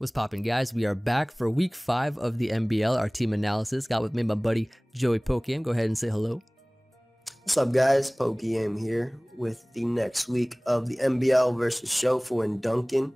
What's poppin', guys? We are back for week five of the MBL, our team analysis. Got with me my buddy Joey Pokeaim. Go ahead and say hello. What's up, guys? Pokeaim here with the next week of the MBL versus Shofu and Duncan.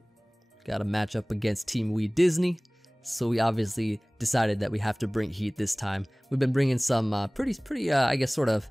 Got a matchup against Team WeDisney. So we obviously decided that we have to bring heat this time. We've been bringing some uh, pretty, pretty, uh, I guess, sort of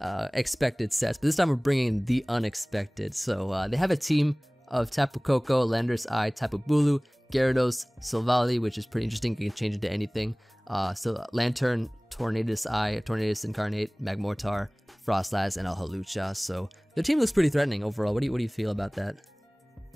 uh, expected sets, but this time we're bringing the unexpected. So uh, they have a team of Tapu Koko, Landorus Eye, Tapu Bulu, Gyarados, Silvally, which is pretty interesting. You can change it to anything. Uh, so Lanturn, Tornadus Eye, Tornadus Incarnate, Magmortar, Froslass, and Alhalucha. So the team looks pretty threatening overall. What do you what do you feel about that?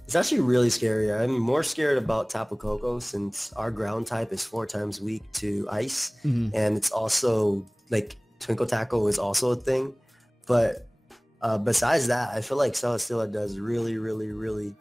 It's actually really scary. I'm more scared about Tapu Koko since our ground type is four times weak to ice, mm-hmm. and it's also like Twinkle Tackle is also a thing. But uh, besides that, I feel like Celesteela does really, really, really,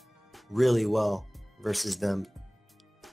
really well versus them.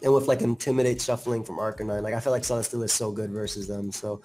And with like Intimidate shuffling from Arcanine, like I feel like Celesteela is so good versus them. So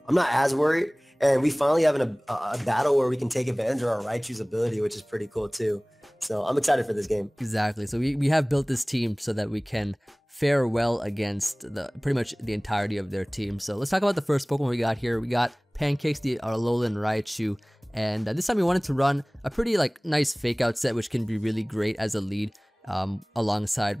I'm not as worried. And we finally have an, a, a battle where we can take advantage of our Raichu's ability, which is pretty cool too. So I'm excited for this game. Exactly. So we, we have built this team so that we can fare well against the pretty much the entirety of their team. So let's talk about the first Pokemon we got here. We got Pancakes, the Alolan Raichu. And uh, this time we wanted to run a pretty like nice fake out set, which can be really great as a lead um, alongside.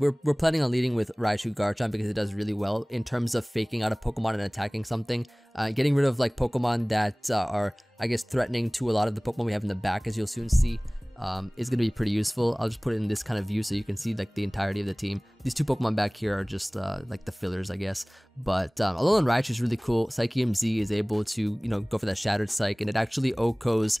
We're, we're planning on leading with Raichu Garchomp because it does really well in terms of faking out a Pokemon and attacking something. Uh, getting rid of like Pokemon that uh, are, I guess, threatening to a lot of the Pokemon we have in the back, as you'll soon see um, is going to be pretty useful. I'll just put it in this kind of view so you can see like the entirety of the team. These two Pokemon back here are just uh, like the fillers, I guess. But um, Alolan Raichu is really cool. Psychium Z is able to, you know, go for that Shattered Psyche, and it actually OHKOs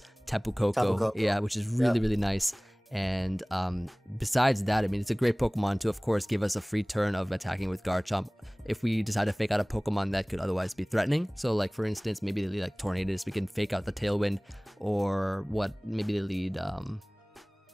Tapu Koko, yeah, which is really, really nice. And um, besides that, I mean, it's a great Pokemon to, of course, give us a free turn of attacking with Garchomp if we decide to fake out a Pokemon that could otherwise be threatening. So, like, for instance, maybe they lead like Tornadus, we can fake out the Tailwind, or what, maybe they lead, um,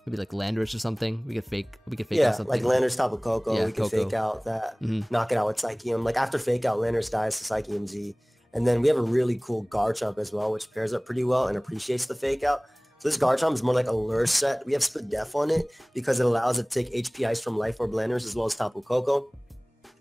maybe like Landorus or something. We could fake, we could fake yeah, out something. Yeah, like Landorus Tapu Koko, yeah, we could fake out that, mm-hmm. knock it out with Psychium. Like, after fake out, Landorus dies to Psychium Z. And then we have a really cool Garchomp as well, which pairs up pretty well and appreciates the fake out. So this Garchomp is more like a lure set. We have Split Def on it because it allows it to take HP Ice from Life Orb Landers as well as Tapu Koko.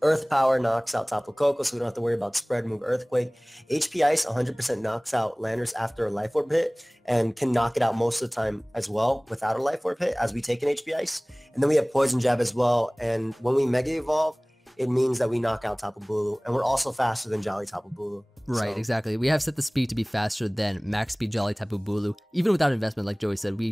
Earth Power knocks out Tapu Koko, so we don't have to worry about Spread Move Earthquake. HP Ice 100% knocks out Landers after a Life Orb hit and can knock it out most of the time as well without a Life Orb hit as we take an HP Ice. And then we have Poison Jab as well. And when we Mega Evolve, it means that we knock out Tapu Bulu. And we're also faster than Jolly Tapu Bulu. Right, so. exactly. We have set the speed to be faster than max speed Jolly Tapu Bulu. Even without investment, like Joey said, we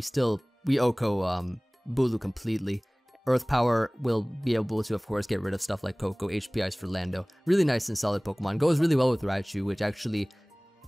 still, we OHKO um, Bulu completely. Earth Power will be able to, of course, get rid of stuff like Koko, HP Ice for Lando. Really nice and solid Pokemon. Goes really well with Raichu, which actually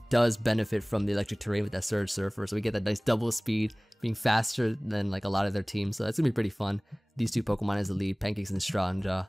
does benefit from the electric terrain with that Surge Surfer. So we get that nice double speed, being faster than like a lot of their teams. So that's to be pretty fun. These two Pokemon as the lead, Pancakes and Stranja.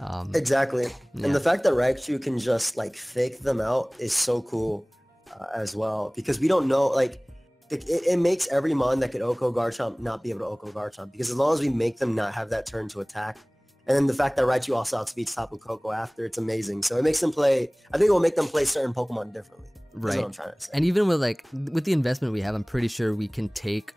Um, exactly. Yeah. And the fact that Raichu can just like fake them out is so cool uh, as well because we don't know like it, it, makes every mon that could OHKO Garchomp not be able to OHKO Garchomp because as long as we make them not have that turn to attack and then the fact that Raichu also outspeeds Tapu Koko after, it's amazing. So it makes them play, I think it will make them play certain Pokemon differently. Right. And even with like, with the investment we have, I'm pretty sure we can take,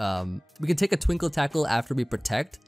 um, we can take a Twinkle Tackle after we protect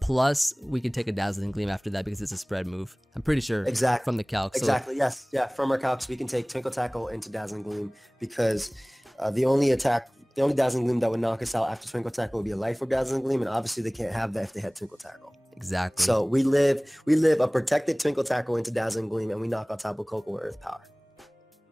Plus, we can take a Dazzling Gleam after that because it's a spread move. I'm pretty sure. Exactly. From the calc. Exactly. So, yes. Yeah. From our calcs, we can take Twinkle Tackle into Dazzling Gleam because uh, the only attack, the only Dazzling Gleam that would knock us out after Twinkle Tackle would be a Life Orb Dazzling Gleam, and obviously they can't have that if they had Twinkle Tackle. Exactly. So we live, we live a protected Twinkle Tackle into Dazzling Gleam, and we knock out Tapu Koko with Earth Power.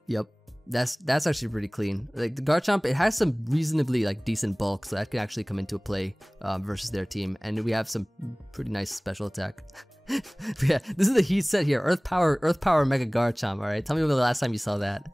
Yep that's that's actually pretty clean. Like the Garchomp, it has some reasonably like decent bulk, so that can actually come into a play um, versus their team. And we have some pretty nice special attack. yeah, this is the heat set here. Earth Power, Earth Power Mega Garchomp. All right, tell me when the last time you saw that.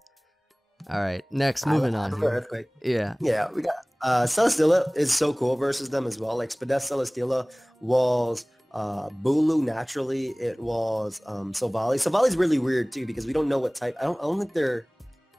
All right, next, moving on. Earthquake. Yeah. Yeah, we got uh, Celesteela is so cool versus them as well. Like Spadef Celesteela was uh, Bulu naturally. It was um, Silvally. Silvally's really weird too because we don't know what type. I don't. I don't think they're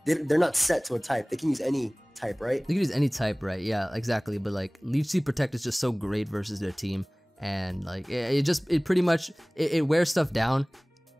they're not set to a type. They can use any type, right? They can use any type, right? Yeah, exactly. But like Leech Seed Protect is just so great versus their team, and like it, it just it pretty much it, it, wears stuff down.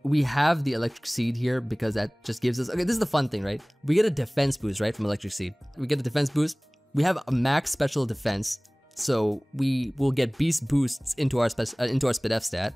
We have the Electric Seed here because that just gives us okay. This is the fun thing, right? We get a defense boost right from Electric Seed. We get a defense boost. We have a max special defense, so we will get beast boosts into our spec uh, into our Spadef stat.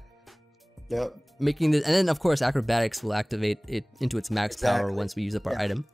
Yep. making this, and then of course acrobatics will activate it into its max exactly. power once we use up our yeah. item.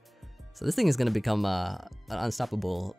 So this thing is gonna become uh, an unstoppable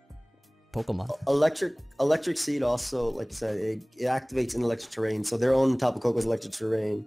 Pokemon. Electric Electric Seed also, like I said, it, it activates in electric terrain. So their own Tapu Koko's electric terrain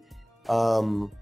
um,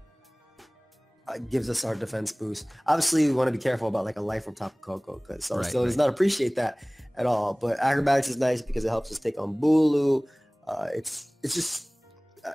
uh, gives us our defense boost. Obviously, we want to be careful about like a life from Tapu Koko because so right, still right. does not appreciate that at all. But acrobatics is nice because it helps us take on Bulu. Uh, it's it's just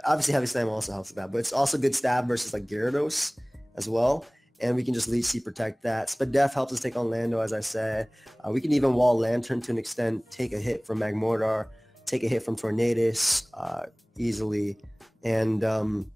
obviously heavy slam also helps with that, but it's also good stab versus like Gyarados as well and we can just leech protect that. Spadef helps us take on Lando, as I said. Uh, we can even wall Lanturn to an extent, take a hit from Magmortar, take a hit from Tornadus uh, easily. And um,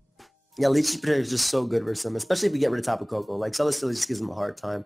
yeah, leech protect is just so good versus them, especially if we get rid of Tapu Koko. Like Celesteela just gives them a hard time.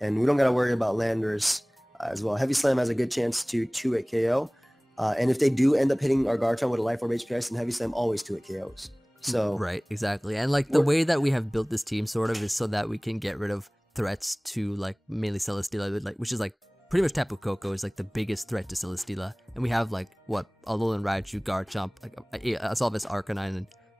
And we don't got to worry about Landers uh, as well. Heavy Slam has a good chance to 2 at KO. Uh, and if they do end up hitting our Garchomp with a Life Orb HP then Heavy Slam always 2 at KOs. So right, exactly, and like the way that we have built this team, sort of, is so that we can get rid of threats to like mainly Celesteela, like which is like pretty much Tapu Koko is like the biggest threat to Celesteela, and we have like what Alolan Raichu, Garchomp, like Assaultvest Arcanine, and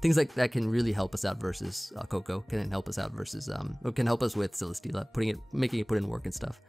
things like that can really help us out versus uh, Koko. Can help us out versus um, can help us with Celesteela, putting it, making it put in work and stuff.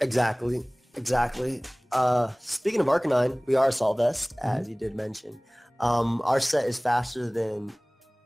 Exactly, exactly. Uh, speaking of Arcanine, we are Assaultvest, mm-hmm. as you did mention. Um, our set is faster than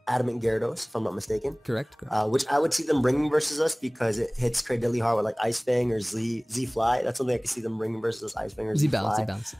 Adamant Gyarados, if I'm not mistaken. Correct. correct. Uh, which I would see them bringing versus us because it hits Cradily hard with like Ice Fang or Z Z Fly. That's something I can see them bringing versus us, Ice Fang or Z, Z Bounce. Z Bounce.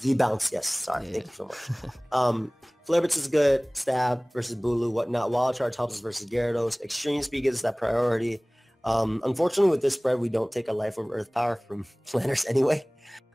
Z Bounce. Yes. Sorry. Yeah, Thank yeah. you so much. um, Flare is good. Stab versus Bulu, whatnot. Wild Charge helps us versus Gyarados. Extreme Speed gives us that priority. Um, unfortunately, with this spread, we don't take a Life Orb Earth Power from Flanders anyway.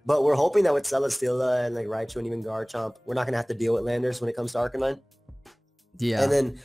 But we're hoping that with Celesteela and like Raichu and even Garchomp, we're not gonna have to deal with Landers when it comes to Arcanine. Yeah. And then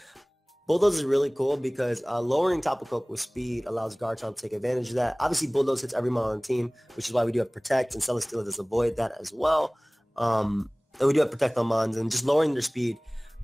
Bulldoze is really cool because uh, lowering Tapu Koko with speed allows Garchomp to take advantage of that. Obviously, Bulldoze hits every mon on the team, which is why we do have Protect, and Celesteela does avoid that as well. Um, and we do have Protect on Mons, and just lowering their speed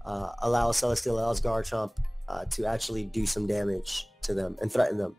uh, allows Celesteela, allows Garchomp uh, to actually do some damage to them and threaten them.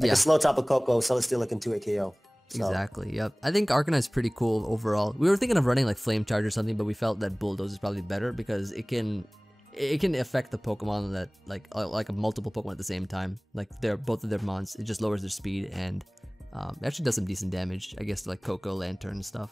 Like yeah. a slow Tapu Koko, Celesteela can 2 KO. So. Exactly. Yep. I think Arcanine is pretty cool overall. We were thinking of running like Flame Charge or something, but we felt that Bulldoze is probably better because it can it can affect the Pokemon that like uh, like a multiple Pokemon at the same time. Like they're both of their mons. It just lowers their speed and um, actually does some decent damage. I guess like Koko Lanturn stuff.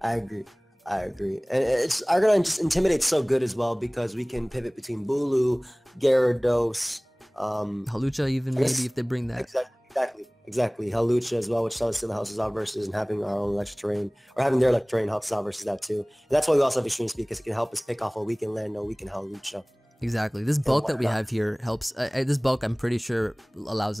I agree. I agree. And it's Arcanine just intimidates so good as well because we can pivot between Bulu, Gyarados, um, Hawlucha even maybe if they bring that. Exactly. Exactly. Exactly. Hawlucha as well, which Celesteela helps us out versus and having our own electric terrain or having their electric terrain helps us out versus that too. And that's why we also have extreme speed because it can help us pick off a weakened land or weakened Hawlucha. Exactly. This bulk that we have here helps. Uh, this bulk, I'm pretty sure, allows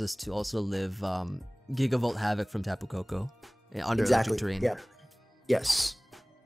us to also live um, Gigavolt Havoc from Tapu Koko eh, under exactly. electric terrain. Yeah. Yes.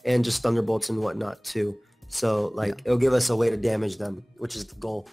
And just Thunderbolts and whatnot too. So like yeah. it'll give us a way to damage them, which is the goal.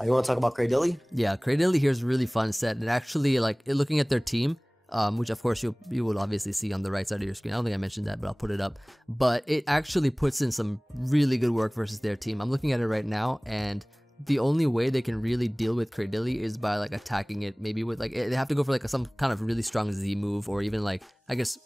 Uh, you want to talk about Cradily? Yeah, Cradily here is a really fun set. And actually, like looking at their team, um, which of course you you will obviously see on the right side of your screen. I don't think I mentioned that, but I'll put it up. But it actually puts in some really good work versus their team. I'm looking at it right now, and the only way they can really deal with Cradily is by like attacking it maybe with like they have to go for like some kind of really strong Z move or even like I guess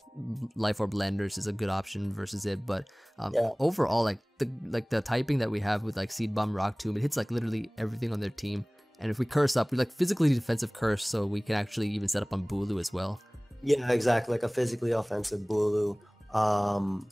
Life Orb Landers is a good option versus it but um, yeah. overall like the like the typing that we have with like Seed Bomb Rock Tomb it hits like literally everything on their team. And if we curse up we like physically defensive curse so we can actually even set up on Bulu as well. Yeah exactly like a physically offensive Bulu. Um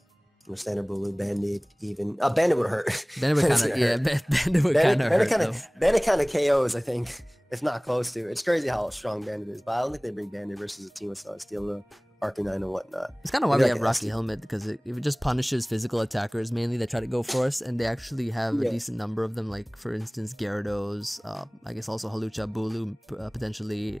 standard Bulu, Bandit, even uh, Bandit would hurt. Bandit would kind of yeah, Bandit would kind of hurt. Kinda, Bandit kind of KOs, I think, if not close to. It's crazy how strong Bandit is, but I don't think they bring Bandit versus a team with Celesteela, Arcanine, and whatnot. It's kind of why we like have Rocky Helmet because it, it just punishes physical attackers mainly that try to go for us, and they actually have yeah. a decent number of them. Like for instance, Gyarados, uh, I guess also Hawlucha, Bulu, uh, potentially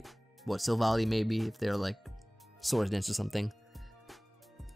what Silvally maybe if they're like Swords Dance or something.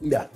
Yeah,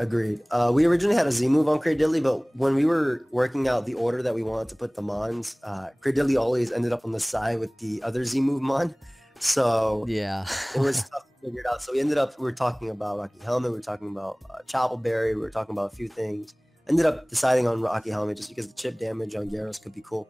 agreed. Uh, we originally had a Z move on Cradily, but when we were working out the order that we wanted to put the Mons, uh, Cradily always ended up on the side with the other Z move Mon. So yeah, it was tough to figure it out. So we ended up, we were talking about Rocky Helmet, we were talking about uh, Chople Berry, we were talking about a few things. Ended up deciding on Rocky Helmet just because the chip damage on Gyarados could be cool.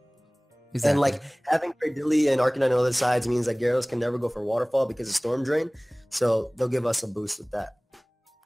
Exactly. And like having Cradily and Arcanine on the other sides means that Gyarados can never go for Waterfall because of Storm Drain. So they'll give us a boost with that.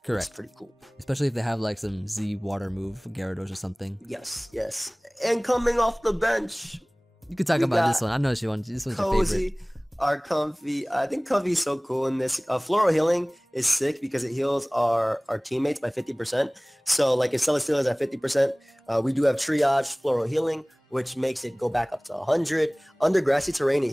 Correct. It's pretty cool. Especially if they have like some Z water move Gyarados or something. Yes, yes. And coming off the bench. You could talk about this one. I know she wants this one's cozy, your favorite. Our Comfey. I think Comfey's so cool in this. Uh, floral healing is sick because it heals our, our teammates by 50%. So like if Celesteela is at 50%, uh, we do have triage floral healing, which makes it go back up to 100. Under grassy terrain, it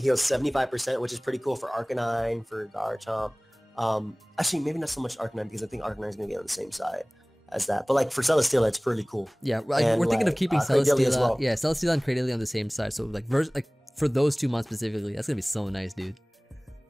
heals 75%, which is pretty cool for Arcanine, for Garchomp. Um, actually, maybe not so much Arcanine because I think Arcanine is going to be on the same side as that. But like for Celesteela, it's pretty cool. Yeah, like, and we're thinking like, of keeping uh, Celesteela. Well. Yeah, Celesteela and Cradily on the same side. So like, vers- like for those two months specifically, that's gonna be so nice, dude.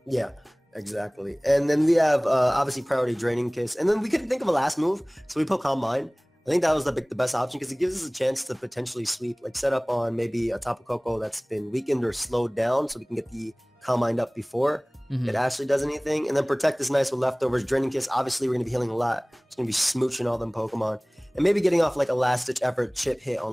Yeah, exactly. And then we have uh, obviously priority draining kiss, and then we could think of a last move. So we put calm mind. I think that was the, the best option because it gives us a chance to potentially sweep, like set up on maybe a Tapu Koko that's been weakened or slowed down, so we can get the calm mind up before mm-hmm. it actually does anything. And then protect is nice with leftovers. Draining Kiss, obviously we're going to be healing a lot. It's going to be smooching all them Pokemon. And maybe getting off like a last-ditch effort chip hit on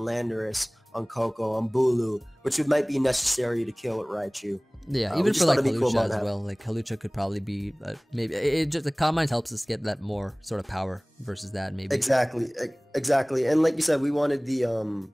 Landorus, on Koko, on Bulu, which would, might be necessary to kill with Raichu. Yeah, uh, even for like Hawlucha cool as that. well. Like Hawlucha could probably be uh, maybe it just the Calm Mind helps us get that more sort of power versus that maybe. Exactly, exactly. And like you said, we wanted the um,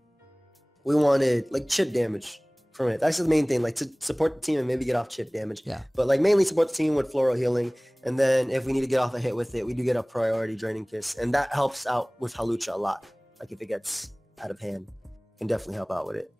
we wanted like chip damage from it. That's the main thing, like to support the team and maybe get off chip damage. Yeah. But like mainly support the team with floral healing. And then if we need to get off a hit with it, we do get a priority draining kiss. And that helps out with Hawlucha a lot. Like if it gets out of hand, can definitely help out with it.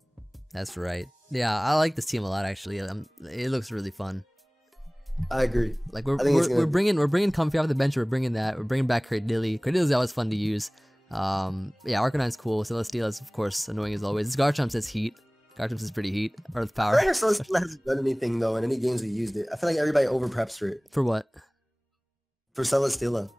That's right. Yeah, I like this team a lot actually. Um, it looks really fun. I agree. Like we're we're, we're, bringing we're bringing Comfey off the bench. We're bringing that. We're bringing back. Cradily is always fun to use. Um, yeah, Arcanine's cool. Celesteela is of course annoying as always. Garchomp says heat. Garchomp is pretty heat. Earth power. Rare Celesteela hasn't done anything though in any games we used it. I feel like everybody over preps for it. For what? For Celesteela.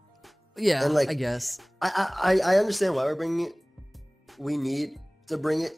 Yeah, and like I guess. I, I I understand why we're bringing it. We need to bring it.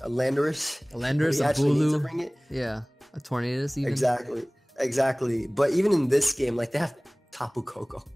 A Landorus. A Landorus, a Bulu. bring it. Yeah, a Tornadus even. Exactly, exactly. But even in this game, like they have Tapu Koko.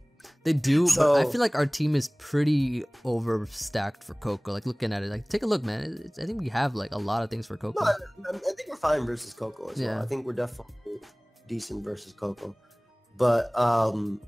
They do, so, but I feel like our team is pretty overstacked for Koko. Like looking at it, like take a look, man. It's, I think we have like a lot of things for Koko. No, I, I, think we're fine versus Koko as yeah. well. I think we're definitely decent versus Koko. But um,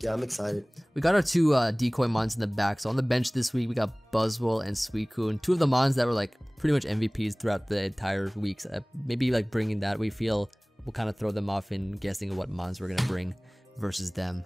yeah, I'm excited. We got our two uh, decoy mons in the back. So on the bench this week, we got Buzzwole and Suicune. Two of the mons that were like pretty much MVPs throughout the entire weeks. Uh, maybe like bringing that, we feel we'll kind of throw them off in guessing what mons we're gonna bring versus them.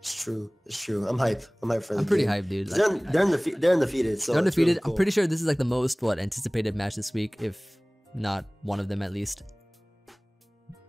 It's true. It's true. I'm hype. I'm hype for. I'm pretty game. hyped, dude. Like, they're, they're in the they're undefeated. So they're undefeated. Really cool. I'm pretty sure this is like the most what anticipated match this week, if not one of them at least.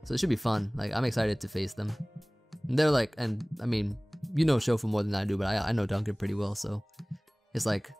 So it should be fun. Like I'm excited to face them. And they're like, and I mean, you know Shofu more than I do, but I I know Duncan pretty well. So it's like,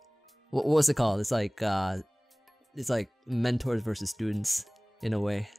what, what's it called? It's like uh, it's like mentors versus students in a way.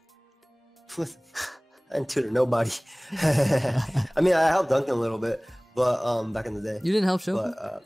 I didn't tutor nobody. I mean, I helped Duncan a little bit, but um, back in the day. You didn't help Shofu? uh,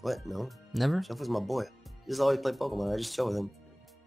what? No. Never. Shofu's my boy. He just always play Pokemon. I just chill with him.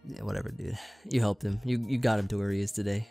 Yeah, whatever, dude. You helped him. You you got him to where he is today.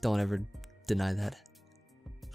Don't ever deny that.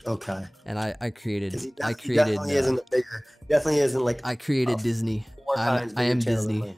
Okay. And I I created I created. Definitely uh, isn't bigger. Definitely isn't like. I created Disney. I'm, I am Disney.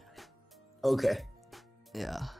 Okay. Yeah.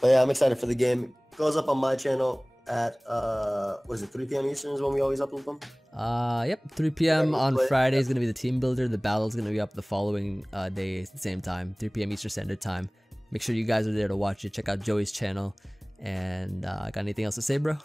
but yeah, I'm excited for the game goes up on my channel at uh what is it 3 p.m eastern is when we always upload them uh yep 3 p.m on friday is gonna be the team builder the battle is gonna be up the following uh day at the same time 3 p.m eastern standard time make sure you guys are there to watch it check out joey's channel and uh got anything else to say bro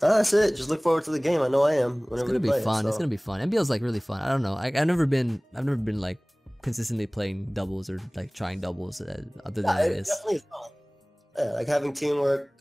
that's it. Just look forward to the game. I know I am. Whenever it's gonna be play fun. So. It's gonna be fun. MBL is like really fun. I don't know. I, I've never been. I've never been like consistently playing doubles or like trying doubles uh, other than yeah, this. Definitely fun. Yeah, like having teamwork,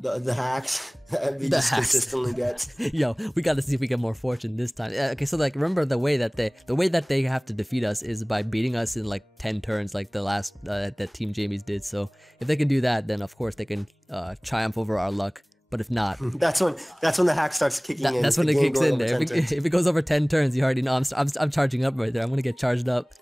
the, the hacks that we the just hacks. consistently get. Yo, we got to see if we get more fortune this time. Yeah, okay, so like remember the way that they the way that they have to defeat us is by beating us in like ten turns, like the last uh, that Team Jamie's did. So if they can do that, then of course they can uh, triumph over our luck. But if not, that's when that's when the hack starts kicking that, in. That's when it kicks in there. If it, if it, goes over ten turns, you already know I'm, I'm, I'm charging up right there. I'm gonna get charged up.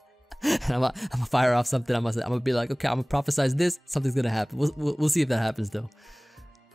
and I'm gonna, I'm gonna fire off something. I'm gonna, I'm gonna be like, okay, I'm gonna prophesize this. Something's gonna happen. We'll, we'll, we'll see if that happens though.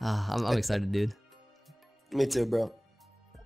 Ah, I'm, I'm excited, dude. Me too, bro.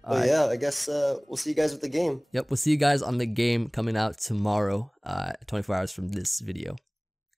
But right. yeah, I guess uh, we'll see you guys with the game. Yep, we'll see you guys on the game coming out tomorrow, uh, 24 hours from this video.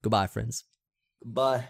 Goodbye, friends. Goodbye.